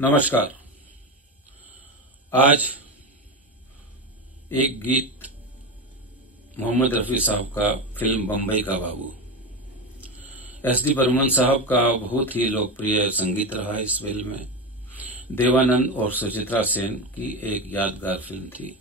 नमस्कार। आज एक गीत मोहम्मद रफी साहब का फ़िल्म बम्बई का बाबू। एस डी बर्मन साहब का बहुत ही लोकप्रिय संगीत रहा इस फ़िल्म में। देवानंद और सुचित्रा सेन की एक यादगार फ़िल्म थी।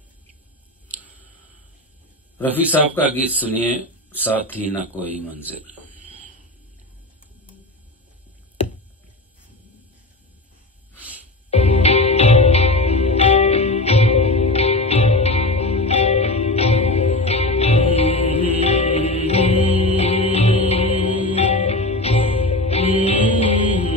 रफी साहब का गीत सुनिए, साथ ही न कोई मंजिल।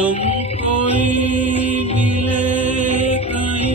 हमदम कोई मिले कहीं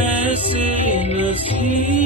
ऐसे नसीब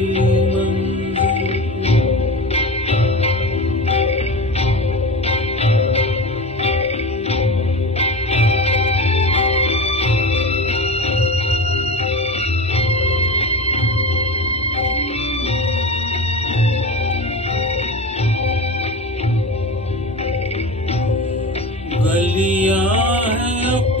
गलियाँ हैं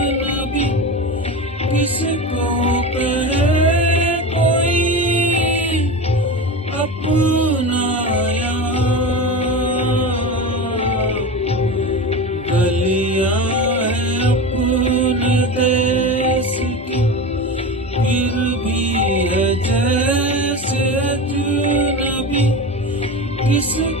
e